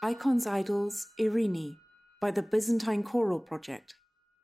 Icons Idols Irini by the Byzantine Choral Project.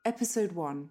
Episode 1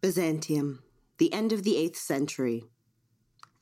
Byzantium, the end of the 8th century.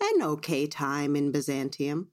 An okay time in Byzantium.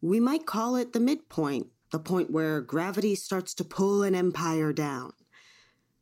We might call it the midpoint, the point where gravity starts to pull an empire down.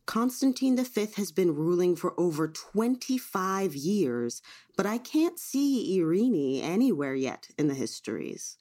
Constantine V has been ruling for over 25 years, but I can't see Irini anywhere yet in the histories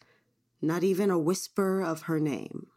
not even a whisper of her name.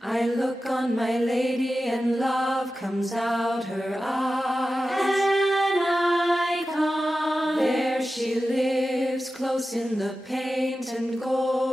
I look on my lady and love comes out her eyes. An icon. There she lives close in the paint and gold.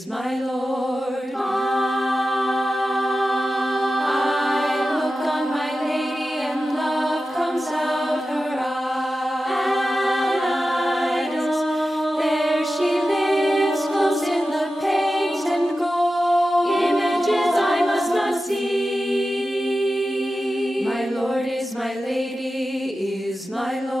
My lady, is my Lord.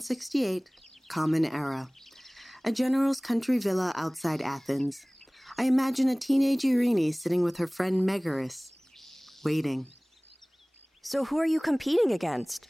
768, Common Era. A general's country villa outside Athens. I imagine a teenage Irene sitting with her friend Megaris, waiting. So, who are you competing against?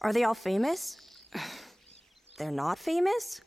Are they all famous? They're not famous?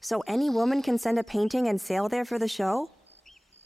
So, any woman can send a painting and sail there for the show?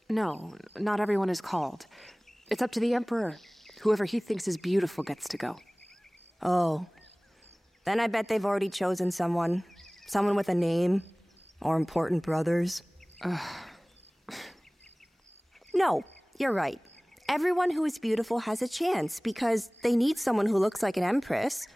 No, not everyone is called. It's up to the Emperor. Whoever he thinks is beautiful gets to go. Oh. Then I bet they've already chosen someone. Someone with a name. Or important brothers. no, you're right. Everyone who is beautiful has a chance because they need someone who looks like an empress.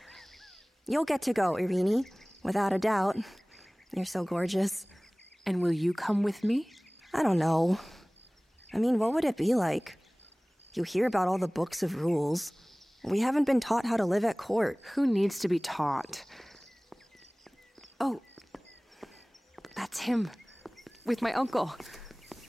You'll get to go, Irene, without a doubt. You're so gorgeous. And will you come with me? I don't know. I mean, what would it be like? You hear about all the books of rules. We haven't been taught how to live at court. Who needs to be taught? Oh, that's him. With my uncle.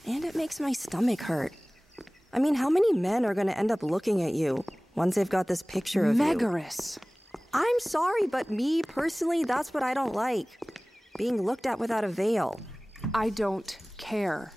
And it makes my stomach hurt. I mean, how many men are going to end up looking at you once they've got this picture of you? Megaris. I'm sorry, but me personally, that's what I don't like. Being looked at without a veil. I don't care.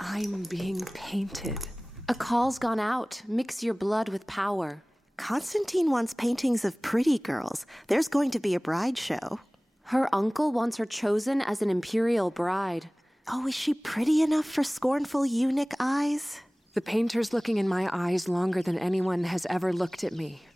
I'm being painted. A call's gone out. Mix your blood with power. Constantine wants paintings of pretty girls. There's going to be a bride show. Her uncle wants her chosen as an imperial bride. Oh, is she pretty enough for scornful eunuch eyes? The painter's looking in my eyes longer than anyone has ever looked at me.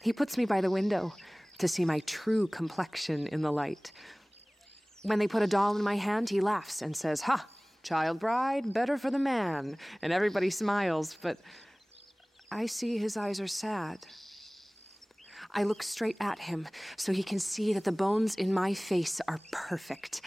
He puts me by the window to see my true complexion in the light. When they put a doll in my hand, he laughs and says, Ha! Child bride, better for the man. And everybody smiles, but I see his eyes are sad. I look straight at him so he can see that the bones in my face are perfect.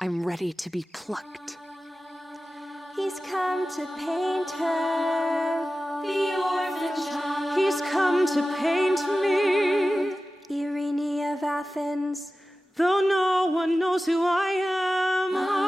I'm ready to be plucked. He's come to paint her. The orphan child. He's come to paint me. Irene of Athens. Though no one knows who I am.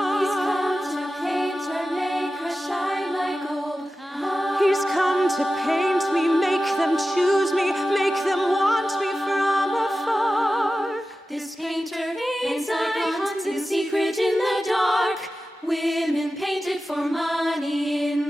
To paint me, make them choose me, make them want me from afar. This painter paints icons in secret in the dark. Women painted for money in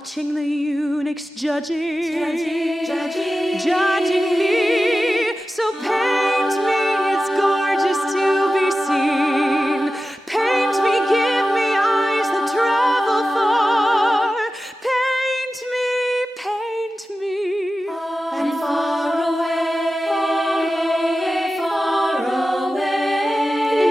Watching the eunuchs judging, Judging, judging me. So paint me,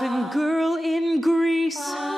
orphan girl in Greece.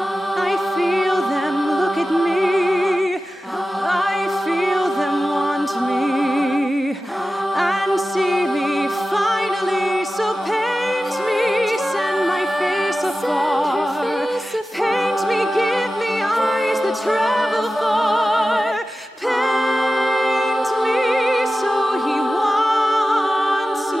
Paint me, give me eyes that travel far. Paint me so he wants me.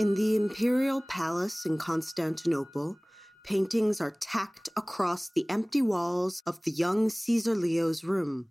In the imperial palace in Constantinople, paintings are tacked across the empty walls of the young Caesar Leo's room.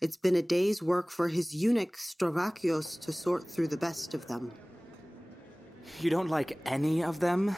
It's been a day's work for his eunuch Stavrakios to sort through the best of them. You don't like any of them?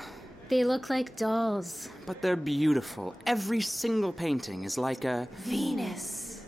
They look like dolls. But they're beautiful. Every single painting is like a. Venus.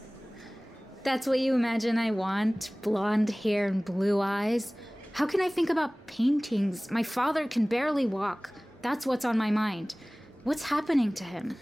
That's what you imagine I want? Blonde hair and blue eyes? How can I think about paintings? My father can barely walk. That's what's on my mind. What's happening to him?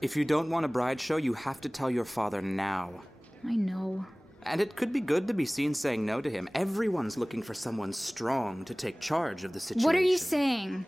If you don't want a bride show, you have to tell your father now. I know. And it could be good to be seen saying no to him. Everyone's looking for someone strong to take charge of the situation. What are you saying?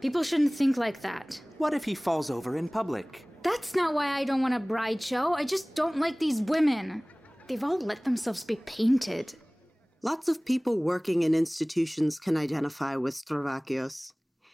People shouldn't think like that. What if he falls over in public? That's not why I don't want a bride show. I just don't like these women. They've all let themselves be painted. Lots of people working in institutions can identify with Stavrakios.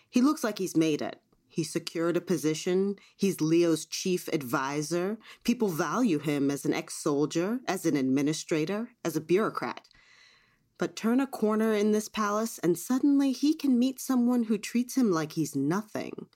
He looks like he's made it. He secured a position. He's Leo's chief advisor. People value him as an ex soldier, as an administrator, as a bureaucrat. But turn a corner in this palace, and suddenly he can meet someone who treats him like he's nothing.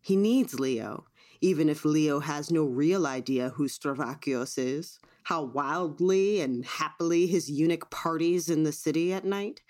He needs Leo, even if Leo has no real idea who Stavrakios is, how wildly and happily his eunuch parties in the city at night,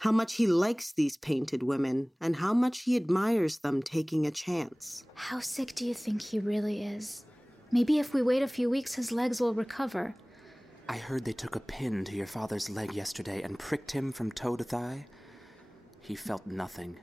how much he likes these painted women, and how much he admires them taking a chance. How sick do you think he really is? Maybe if we wait a few weeks, his legs will recover. I heard they took a pin to your father's leg yesterday and pricked him from toe to thigh. He felt nothing.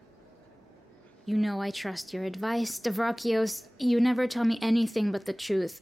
You know I trust your advice, Stavrakios. You never tell me anything but the truth.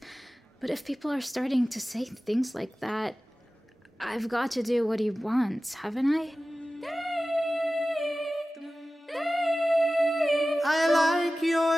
But if people are starting to say things like that, I've got to do what he wants, haven't I?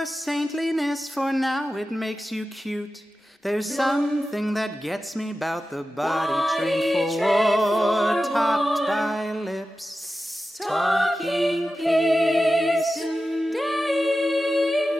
Your saintliness, for now it makes you cute. There's something that gets me about the body, trained for war, topped by lips. Talking peace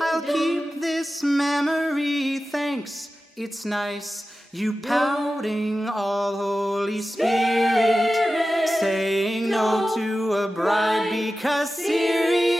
I'll keep this memory, thanks, it's nice. You pouting all Holy Spirit, saying no to a bride because seriously,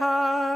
her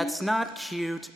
That's not cute.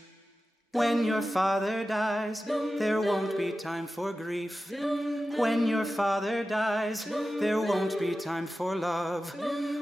When your father dies, there won't be time for grief. When your father dies, there won't be time for love.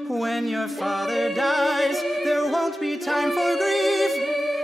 When your father dies, there won't be time for grief.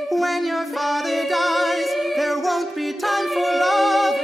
When your father dies, there won't be time for love.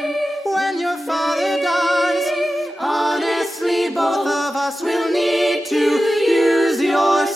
When your father dies, honestly, both of us will need to use your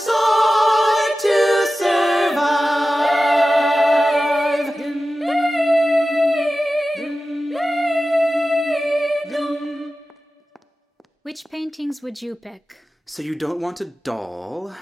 Which paintings would you pick? So you don't want a doll?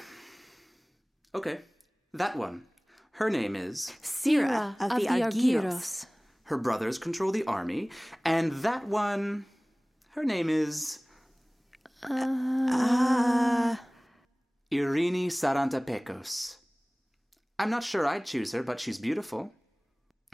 Okay, that one. Her name is. Sira of of the the Argyros. Argyros. Her brothers control the army, and that one. Her name is. Uh, Irini Sarantapekos. I'm not sure I'd choose her, but she's beautiful.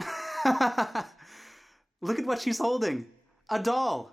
Look at what she's holding a doll.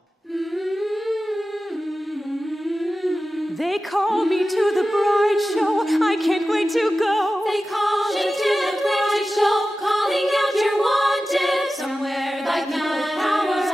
They call me to the bride show. I can't wait to go. They call you to the bride show, calling out you're wanted somewhere like people with powers.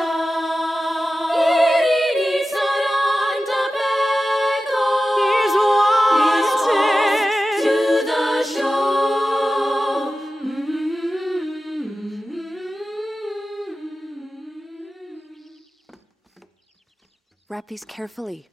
Irini Sarantapekos He's wanted. to the show. Wrap these carefully.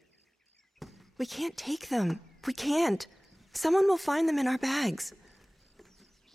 We can't take them. We can't. Someone will find them in our bags.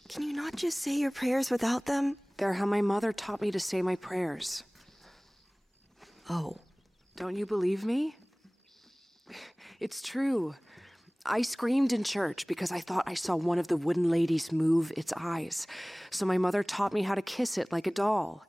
Can you not just say your prayers without them? They're how my mother taught me to say my prayers. Oh. Don't you believe me? It's true. I screamed in church because I thought I saw one of the wooden ladies move its eyes. So my mother taught me how to kiss it like a doll.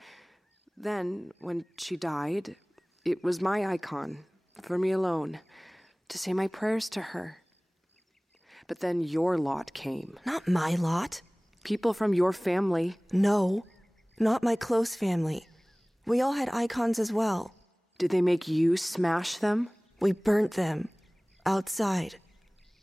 Then, when she died, it was my icon, for me alone, to say my prayers to her. But then your lot came. Not my lot. People from your family. No, not my close family. We all had icons as well. Did they make you smash them? We burnt them outside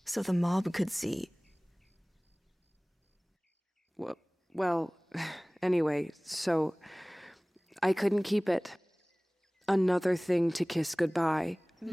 so the mob could see. Well, well, anyway, so I couldn't keep it. Another thing to kiss goodbye. A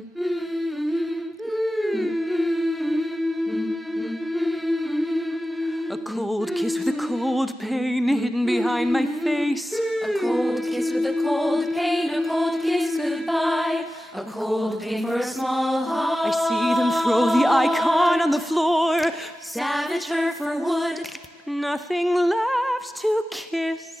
cold kiss with a cold pain hidden behind my face. A cold kiss with a cold pain, a cold kiss goodbye. A cold pain for a small heart. I see them throw the icon on the floor. Savage her for wood. Nothing left to kiss.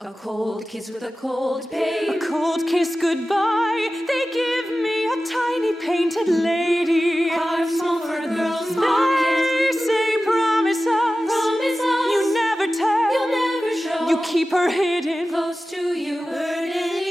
A cold kiss with a cold pain. A cold kiss goodbye. They give me a tiny painted lady. Carved small for a girl's They say promise us. Promise us. You never tell. You'll never show. You keep her hidden. close to you, burdening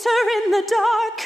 safe. Kiss her in the dark.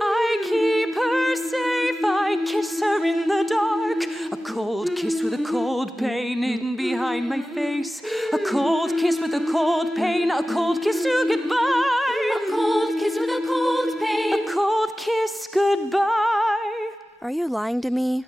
I keep her safe. I kiss her in the dark. A cold kiss with a cold pain hidden behind my face. A cold kiss with a cold pain. A cold kiss to goodbye. A cold kiss with a cold pain. A cold kiss goodbye. Are you lying to me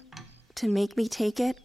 to make me take it?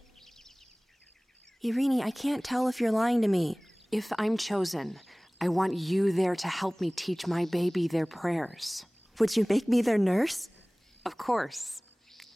Irini, I can't tell if you're lying to me. If I'm chosen, I want you there to help me teach my baby their prayers. Would you make me their nurse? Of course.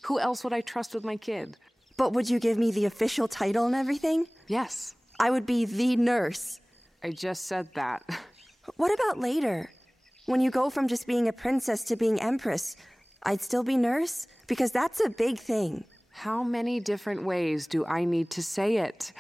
Who else would I trust with my kid? But would you give me the official title and everything? Yes. I would be the nurse. I just said that. What about later? When you go from just being a princess to being empress, I'd still be nurse? Because that's a big thing. How many different ways do I need to say it?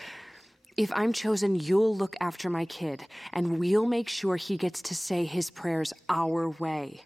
If I'm chosen, you'll look after my kid, and we'll make sure he gets to say his prayers our way.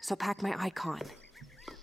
So pack my icon.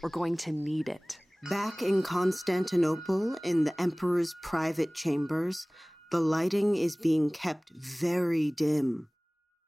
We're going to need it. Back in Constantinople, in the Emperor's private chambers, the lighting is being kept very dim.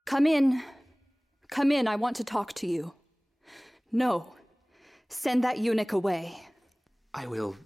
Come in. Come in, I want to talk to you. No. Send that eunuch away. I will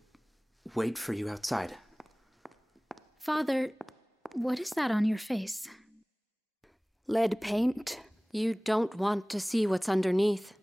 wait for you outside. Father, what is that on your face? Lead paint? You don't want to see what's underneath.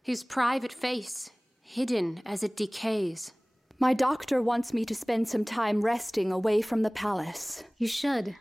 His private face, hidden as it decays. My doctor wants me to spend some time resting away from the palace. You should.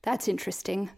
That's interesting.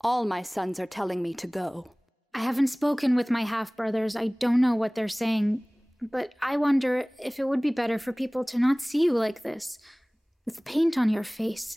All my sons are telling me to go. I haven't spoken with my half brothers. I don't know what they're saying. But I wonder if it would be better for people to not see you like this, with paint on your face,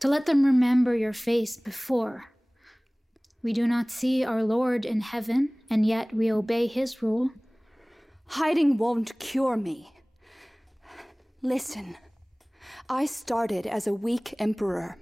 to let them remember your face before. We do not see our Lord in heaven, and yet we obey his rule. Hiding won't cure me. Listen, I started as a weak emperor,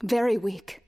very weak,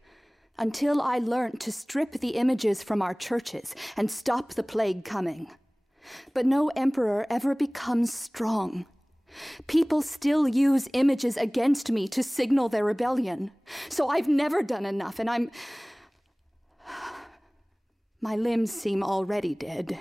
until I learnt to strip the images from our churches and stop the plague coming. But no emperor ever becomes strong. People still use images against me to signal their rebellion. So I've never done enough, and I'm. My limbs seem already dead.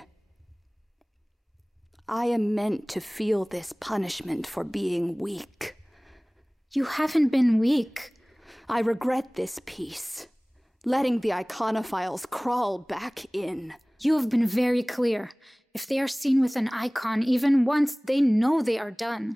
I am meant to feel this punishment for being weak. You haven't been weak. I regret this piece, letting the iconophiles crawl back in. You have been very clear. If they are seen with an icon even once, they know they are done.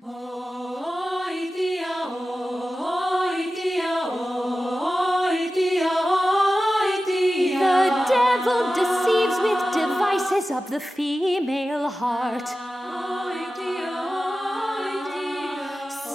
The devil deceives with devices of the female heart.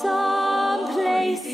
Someplace,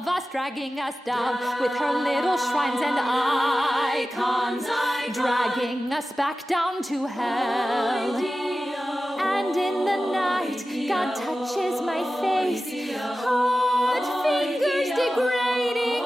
of us dragging us down with her little shrines and icons, dragging us back down to hell. And in the night, God touches my face, hot fingers degrading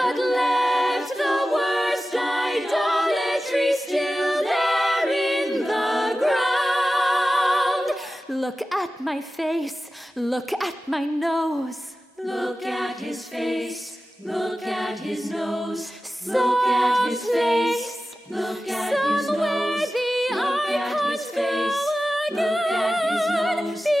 but left the worst idolatry still there in the ground. Look at my face, look at my nose. Look at his face, look at his nose. Look at his face, look at his nose. Look at his face, look at his nose. Be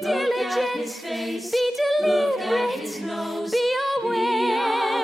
diligent, be deliberate, be aware.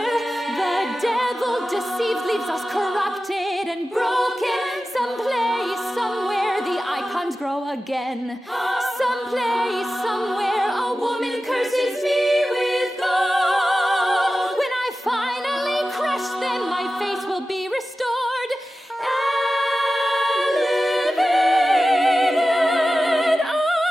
Deceives, leaves us corrupted and broken. Someplace, somewhere, the icons grow again. Someplace, somewhere,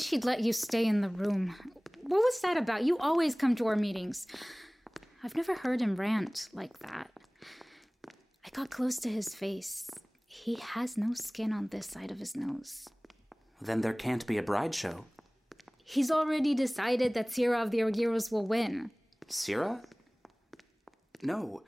wish he'd let you stay in the room. What was that about? You always come to our meetings. I've never heard him rant like that. I got close to his face. He has no skin on this side of his nose. Then there can't be a bride show. He's already decided that Sierra of the Argyros will win. Syrah? No.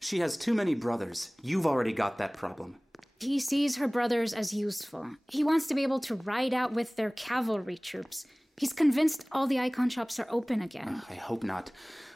She has too many brothers. You've already got that problem. He sees her brothers as useful. He wants to be able to ride out with their cavalry troops. He's convinced all the icon shops are open again. I hope not.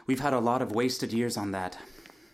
We've had a lot of wasted years on that.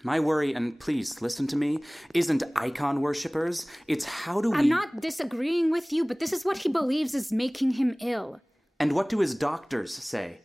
My worry, and please listen to me, isn't icon worshippers. It's how do we. I'm not disagreeing with you, but this is what he believes is making him ill. And what do his doctors say?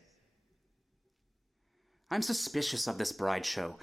I'm suspicious of this bride show.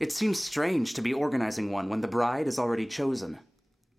It seems strange to be organizing one when the bride is already chosen.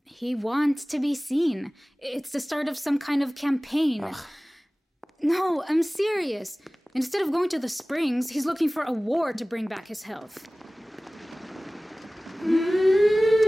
He wants to be seen. It's the start of some kind of campaign. Ugh. No, I'm serious. Instead of going to the springs, he's looking for a war to bring back his health. Citadel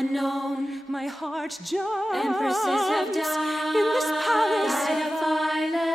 unknown. My heart jumps. Empresses have died in this palace. Died of violence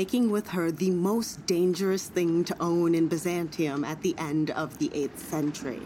taking with her the most dangerous thing to own in Byzantium at the end of the 8th century.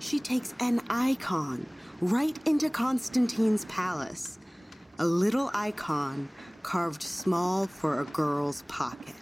She takes an icon right into Constantine's palace. A little icon carved small for a girl's pocket.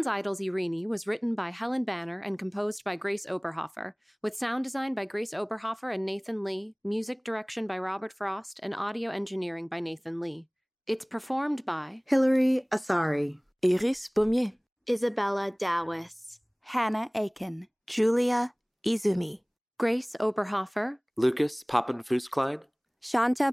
Icon's Idols Irini was written by Helen Banner and composed by Grace Oberhofer, with sound design by Grace Oberhofer and Nathan Lee, music direction by Robert Frost, and audio engineering by Nathan Lee. It's performed by Hilary Asari, Iris Baumier, Isabella Dawes, Hannah Aiken, Julia Izumi, Grace Oberhofer, Lucas Papenfusklein, Shanta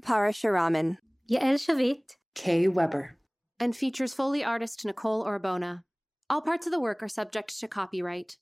Parasuraman, Yael Shavit, Kay Weber. and features Foley artist Nicole Orbona. All parts of the work are subject to copyright.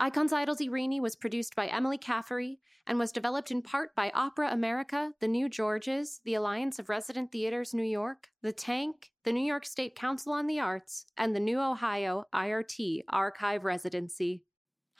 Icon's Idols Irini was produced by Emily Caffery and was developed in part by Opera America, the New Georges, the Alliance of Resident Theaters New York, the Tank, the New York State Council on the Arts, and the New Ohio IRT Archive Residency.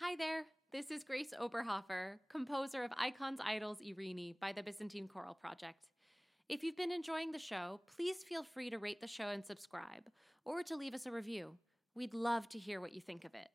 Hi there, this is Grace Oberhofer, composer of Icon's Idols Irini by the Byzantine Choral Project. If you've been enjoying the show, please feel free to rate the show and subscribe, or to leave us a review. We'd love to hear what you think of it.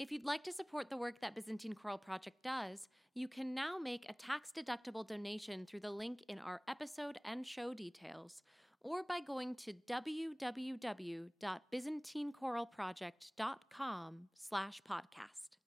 If you'd like to support the work that Byzantine Choral Project does, you can now make a tax deductible donation through the link in our episode and show details, or by going to www.byzantinechoralproject.com slash podcast.